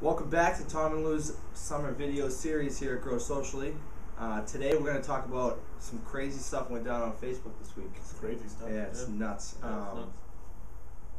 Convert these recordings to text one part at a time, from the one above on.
Welcome back to Tom and Lou's summer video series here at Grow Socially. Uh, today we're going to talk about some crazy stuff went down on Facebook this week. It's crazy stuff. Yeah, it's nuts. Yeah, it's Um, nuts.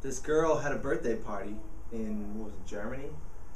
This girl had a birthday party in what was it, Germany,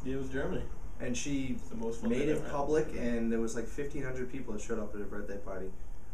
Yeah, it was Germany. and she the most made it ever had. public, and there was like 1,500 people that showed up at her birthday party,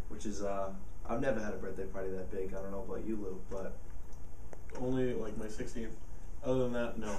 which is uh, I've never had a birthday party that big. I don't know about you, Lou, but Only like my 16th. Other than that, no.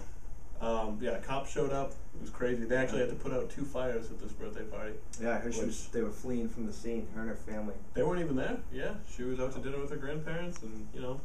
Cops showed up. It was crazy. They actually had to put out two fires at this birthday party. yeah, I heard she was, they were fleeing from the scene, her and her family. They weren't even there. Yeah, she was out to dinner with her grandparents, and you know,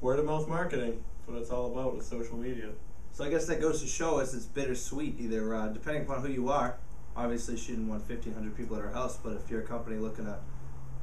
word of mouth marketing. That's what it's all about with social media. So I guess that goes to show us it's bittersweet. Either uh, depending upon who you are, obviously she didn't want fifteen hundred people at her house, but if you're a company looking to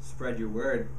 spread your word,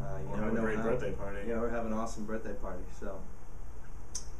uh, you Or never have a know great how- birthday party. Yeah, or have an awesome birthday party. So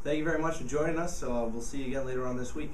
thank you very much for joining us. So uh, we'll see you again later on this week.